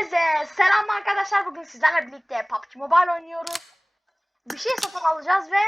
Hepinize selam arkadaşlar. Bugün sizlerle birlikte PUBG Mobile oynuyoruz. Bir şey satın alacağız ve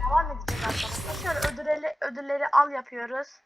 devam edeceğiz arkadaşlar. Şöyle ödülleri, ödülleri al yapıyoruz.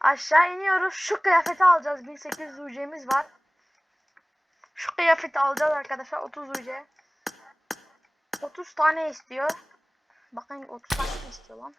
Aşağı iniyoruz. Şu kıyafeti alacağız. 1800 UC'miz var. Şu kıyafeti alacağız arkadaşlar. 30 UC. 30 tane istiyor. Bakın 30 tane istiyor lan?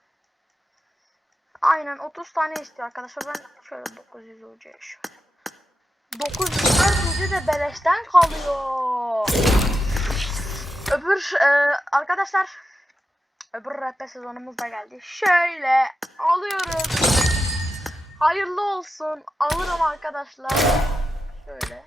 Aynen 30 tane istiyor arkadaşlar. Ben şöyle 900 UC şöyle. 904. de beleşten kalıyor. Öbür e, arkadaşlar öbür rap sezonumuz da geldi. Şöyle alıyoruz. Hayırlı olsun. Alırım arkadaşlar. Şöyle.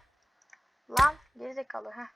Lan gerizekalı ha.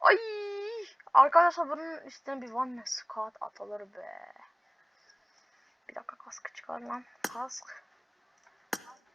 Ay! Arkadaşlar bunun üstüne bir one squat atılır be. Bir dakika kaskı çıkar lan. Kask.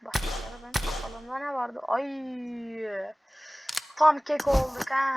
Başkaları ben kafalımda ne vardı? Ay. Tam kek olduk ha.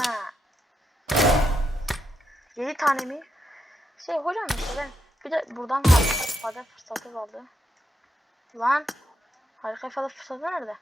7 tane mi? Şey hocam işte bir de buradan harika fırsatı vardı. Lan harika ifade fırsatı nerede?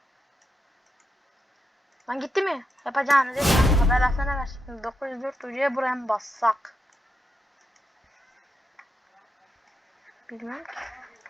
Lan gitti mi? Yapacağını dedi. Haberlersene ver. 904 ucuya buraya mı bassak? Bilmem.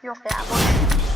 Yok ya boş.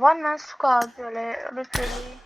One Man Squad böyle rütbeli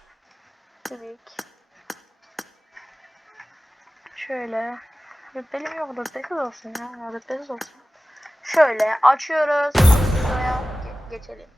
Büyük. Şöyle rütbeli mi yok rütbesiz olsun ya rütbesiz olsun. Şöyle açıyoruz. Buraya ge- geçelim.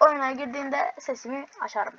Oyuna girdiğinde sesimi açarım.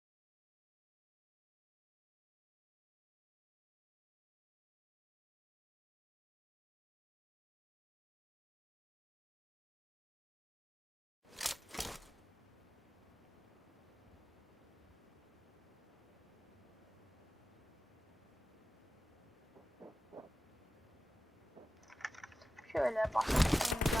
Şöyle başladığımızda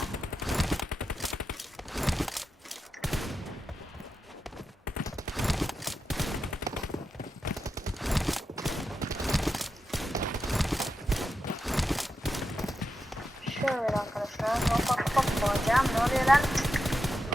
Şöyle arkadaşlar hop hop hop koyacağım. Ne oluyor lan?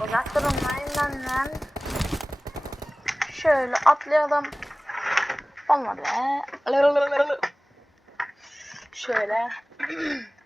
Uzak durun lan lan. Şöyle atlayalım. Olmadı. Şöyle.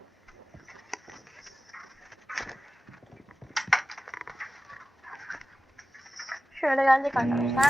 Şöyle geldik arkadaşlar.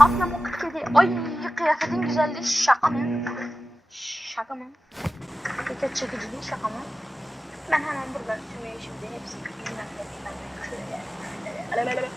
Atlama 47. Ay kıyafetin güzelliği şaka mı? Şaka mı? Dikkat çekiciliği şaka mı? Ben hemen burada tümüyü şimdi hepsini ne şöyle.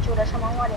Hiç uğraşamam var ya.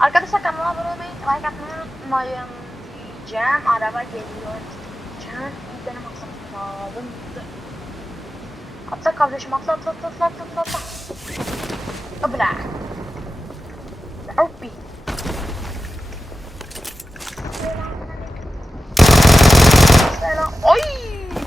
Arkadaşlar kanala abone olmayı, like atmayı unutmayın diyeceğim. Araba geliyor diyeceğim. Benim aksamım lazım. Atla kardeşim atla atla atla atla atla atla. Abla. Opi. Selam. Ay,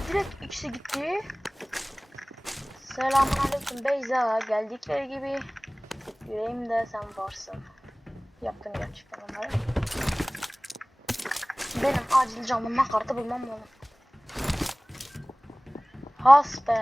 direkt ikisi gitti. Selamun aleyküm Beyza. Geldikleri gibi yüreğimde sen varsın. Yaptım gerçekten onları. Benim acil canlıma kartı bulmam lazım. Has be.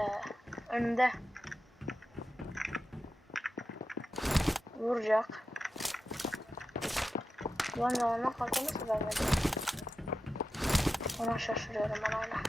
Önümde. Vuracak. Lan ya ona kartı nasıl vermedi? Ona şaşırıyorum ben hala.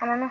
Ananı.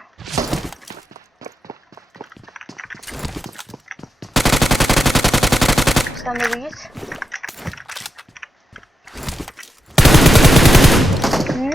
Sen de bir git.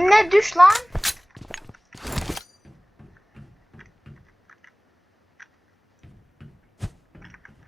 Ne düş lan?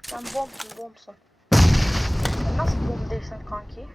Sen bombsun bombsun. Sen nasıl bomb değilsin kanki?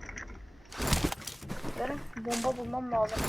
Benim bomba bulmam lazım.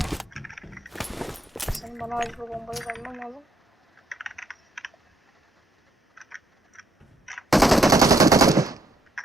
Senin bana bir bombayı vermen lazım.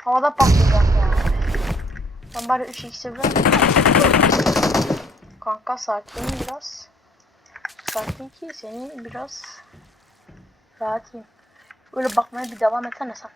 Havada patlayacak ya. Ben bari 3 x'i ver. Kanka sakin biraz. Sakin ki seni biraz rahatayım. Öyle bakmaya bir devam etsene sen.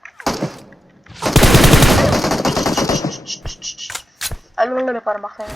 Alo yaparım bak senin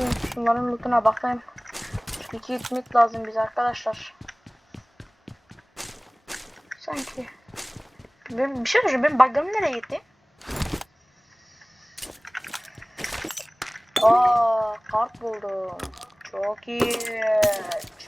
iyi şunların lootuna bakayım. Çünkü iki hit lazım bize arkadaşlar. Sanki. Benim, bir şey söyleyeceğim. Benim bug'ım nereye gitti? Aa, kart buldum. Çok iyi.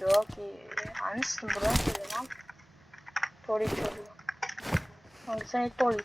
Çok iyi. Hangisin buradan geliyor lan? Tori çocuğu. Hangisine gitti Tori?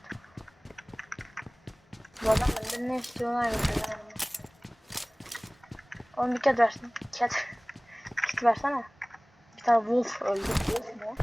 Bu adam benden ne istiyor lan öyle şeyler. Oğlum bir ket versin. Ket. Kit versene. Bir tane wolf öldü. Wolf mu?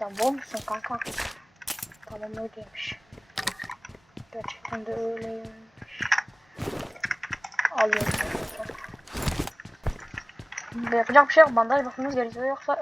Sen wolf musun kanka? Tamam öyleymiş. Gerçekten de öyleymiş. Alıyorum. Yapacak bir şey yok. Bandaj bakmamız gerekiyor. Yoksa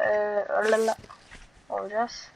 öyle olacağız.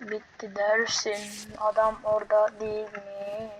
Bitti dersin. Adam orada değil mi?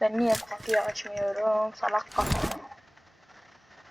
Ben niye kapıyı açmıyorum? Salak kafa.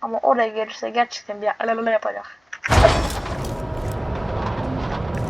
Ama oraya gelirse gerçekten bir alala yapacak.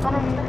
Anam ne?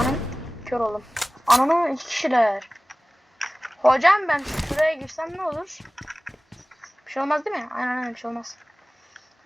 Anam kör oğlum. Ananı iki kişiler. Hocam ben şuraya girsem ne olur? Bir şey olmaz değil mi? Aynen aynen bir şey olmaz.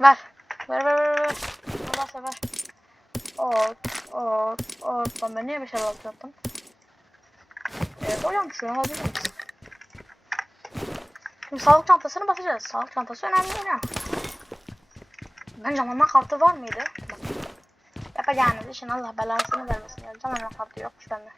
Ver. Ver ver ver ver. Olmazsa ver. Ot, ot, ot. Lan ben niye bir şey yaptım? Evet hocam şunu alabilir misin? Şimdi sağlık çantasını basacağız. Sağlık çantası önemli hocam. Ben zamanla kartı var mıydı? Yapacağınız işin Allah belasını vermesin. Zamanla kartı yokmuş bende.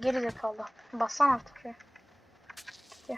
Geri zekalı. Bassan artık. Ya.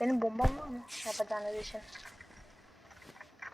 Benim bombam var mı? Yapacağınız işin.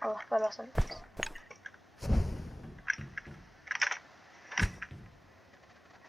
Allah belasını versin.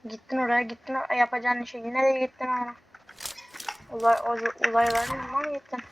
Gittin oraya gittin oraya yapacağın işe nereye gittin ona? Uzay, uzay, uzayların yanına mı gittin?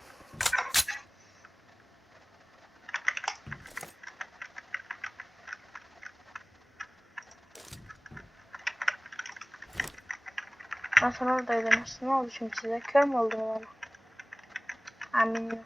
Ben sana oradaydım. Ne oldu şimdi size? Kör mü oldum bana? Eminim.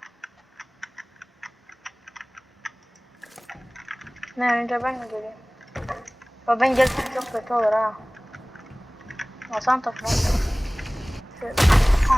Ne önce ben mi geleyim? Ya ben gelsem çok kötü olur ha. Hasan takma.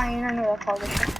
Aynen öyle kardeşim.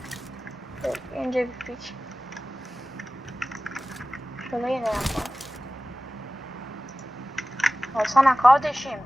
Şöyle ince bir pik. Şöyle yine yapalım. Alsana kardeşim.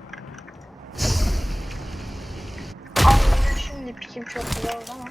Şimdi pikim çok güzel oldu ama.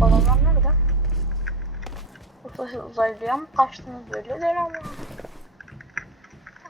Balonlar nerede? Yoksa siz uzaylıya mı kaçtınız böyle değil ama.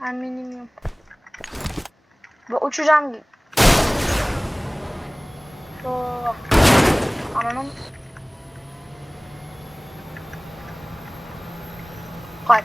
Eminim yok. Ve uçacağım gibi. Şu ananın kaç.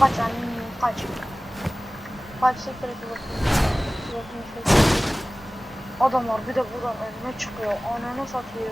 Kaç annem kaç. Kaç sekre Adamlar bir de buradan önüme çıkıyor. Ananı satıyor.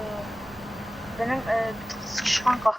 Benim e, sıkış kanka.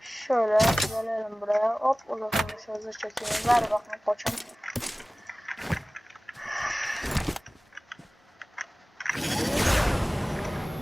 Şöyle gelelim buraya. Hop uzatılmış hızlı çekeyim. Ver bakayım koçum.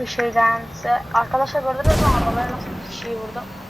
Bir şeydense. Arkadaşlar gördünüz mü arabaları nasıl bir kişiyi vurdum?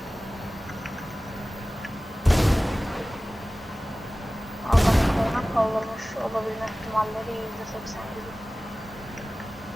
Kaldırmış olabilme ihtimalleri %80 gibi.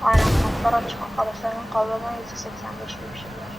Aynen kaplar açık arkadaşlarının kaldırma %85 gibi şeyler.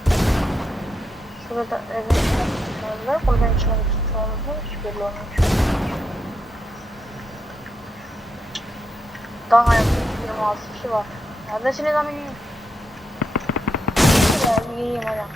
Şurada evin içine gitmiş olabilir. Kulübenin içine gitmiş olabilir. Hiç belli olmamış. Daha hayatta 26 kişi var. Neredesiniz amirim? Şuraya bir gireyim hocam.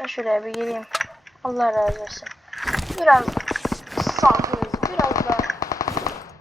Ben şuraya bir gireyim. Allah razı olsun. Biraz sakiyiz.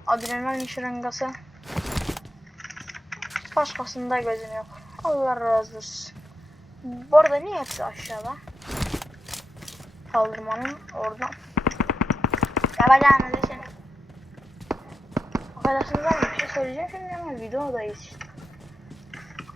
Adrenalin şırıngası. Başkasında gözüm yok. Allah razı olsun. Bu arada niye hepsi aşağıda? Kaldırmanın oradan. Yapacağını da seni. Arkadaşımdan bir şey söyleyeceğim ama videodayız işte.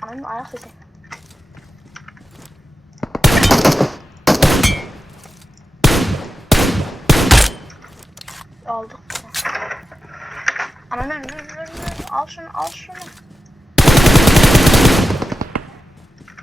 Anamın ayak sesi. Aldık. Ananı al şunu al şunu.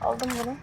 Aldım bunu.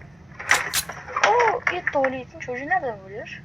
Oo, it tuvaletin çocuğu nereden vuruyor?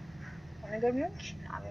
Onu görmüyorum ki. Abi.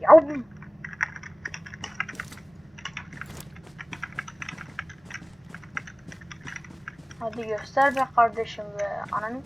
Yavrum. Hadi göster be kardeşim be. Ananı.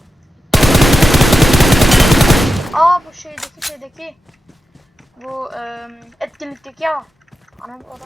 Aa bu şeydeki şeydeki. Bu eee etkinlikteki ya. Anam orada.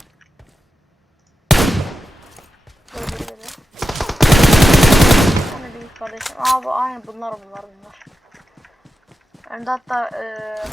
Hani büyük kardeşim. Aa bu aynı bunlar bunlar bunlar. Önde hatta eee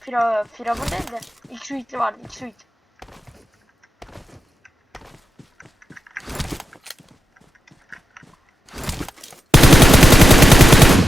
Fira, Firavun değil de ilk suitli vardı ilk suit.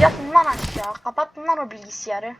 Yatın lan aşağı. Kapatın lan o bilgisayarı.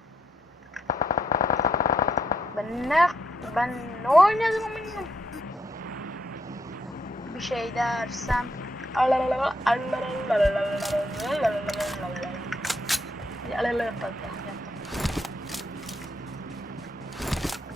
Ben ne ben ne oynadım amınım? Bir şey dersem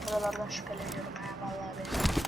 Buralardan şüpheleniyorum ya vallahi billahi.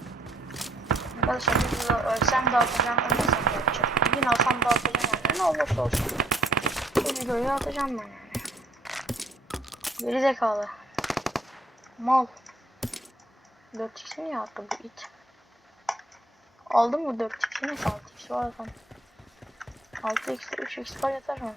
Arkadaşlar de ölsem de atacağım, ölmesem de atacağım. Yine alsam da atacağım yani ne olursa olsun. Bu videoyu atacağım ben yani. Geri zekalı. Mal. 4x'i niye attı bu it? Aldın mı 4x'i neyse 6x var zaten. 6x'de 3x var yeter mi?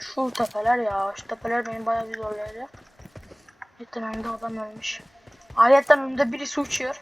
Şu tepeler ya. Şu tepeler beni bayağı bir zorlayacak. Cidden önümde adam ölmüş. Ayetten önümde birisi uçuyor.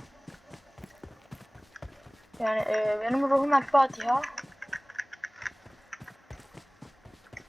Yani e, benim ruhum El Fatiha.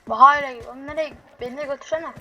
Bahayla gidiyor. Oğlum nereye? Beni de götürsene.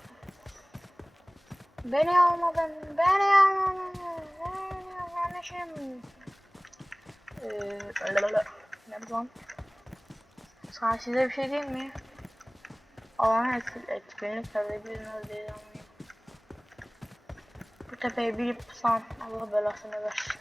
Beni almadın. Beni almadın. Beni almadın. Eee, Nerede lan? Sana size bir şey diyeyim mi? Alan etki, etkinliklerde bir neredeyiz anlayayım. Bu tepeye bir yapsam Allah belasını versin.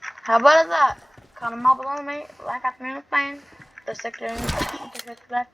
Ha bu arada kanalıma abone olmayı, like atmayı unutmayın. Destekleriniz için teşekkürler.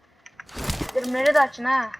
Bildirimleri de açın ha.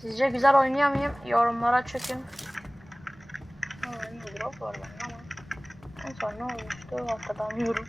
Sizce güzel oynuyor muyum? Yorumlara çökün. Ne drop var ama. En son ne olmuştu hatırlamıyorum.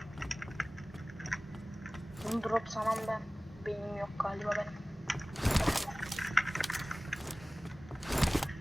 Bunu drop sanam ben. Benim yok galiba benim.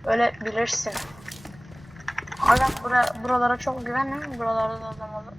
Öyle bilirsin. Aga bura, buralara çok güvenme. Buralarda da adam olur.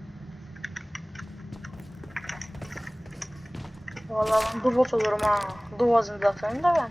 Vallahi ben duvot olurum ha. Duvazım zaten de ben.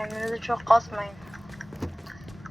Kendinizi çok kasmayın.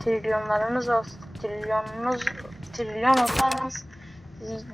Trilyonlarınız olsun. Trilyonunuz trilyon olsanız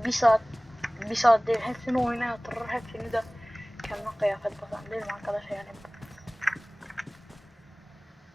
bir saat bir saat değil hepsini oyuna yatırır hepsini de kendine kıyafet basan değil mi arkadaşlar yani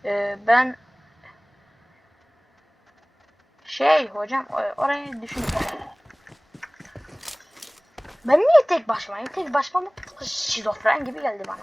Ee, ben şey hocam o- orayı düşün ben niye tek başımayım tek başıma şizofren gibi geldi bana.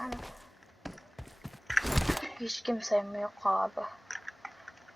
Hiç kimsem yok abi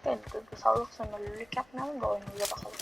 ben duygusallık sömürülük yapmayalım da oyunumuza bakalım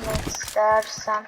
ne istersen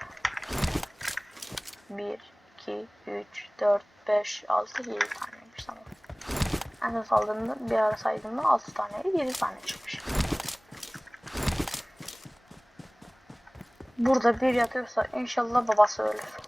1 2 3 4 5 6 7 taneymiş tamam. En son saldığımda bir ara saydığımda 6 taneydi 7 tane çıkmış. Burada bir yatıyorsa inşallah babası ölür.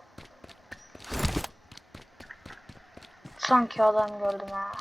Sanki adam gördüm ha.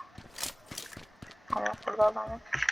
Ama burada adam yokmuş.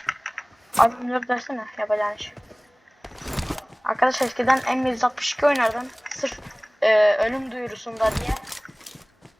Abi bunları dersene yapacağın iş. Arkadaşlar eskiden M162 oynardım. Sırf e, ölüm duyurusunda diye.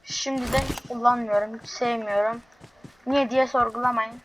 Şimdi de hiç kullanmıyorum. Hiç sevmiyorum. Niye diye sorgulamayın.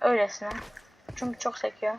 Öylesine. Çünkü çok sekiyor.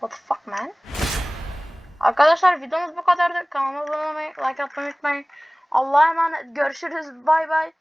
What the fuck man? Arkadaşlar videomuz bu kadardı. Kanalıma abone olmayı, like atmayı unutmayın. Allah'a emanet. Görüşürüz. Bay bay.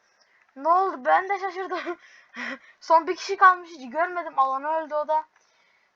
Ne oldu? Ben de şaşırdım. Son bir kişi kalmış. Hiç görmedim. Alanı öldü o da.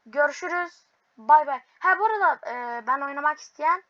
Görüşürüz. Bay bay. Ha bu arada e, ben oynamak isteyen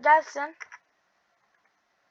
gelsin.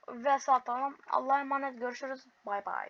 Ve satalım. Allah'a emanet. Görüşürüz. Bay bay.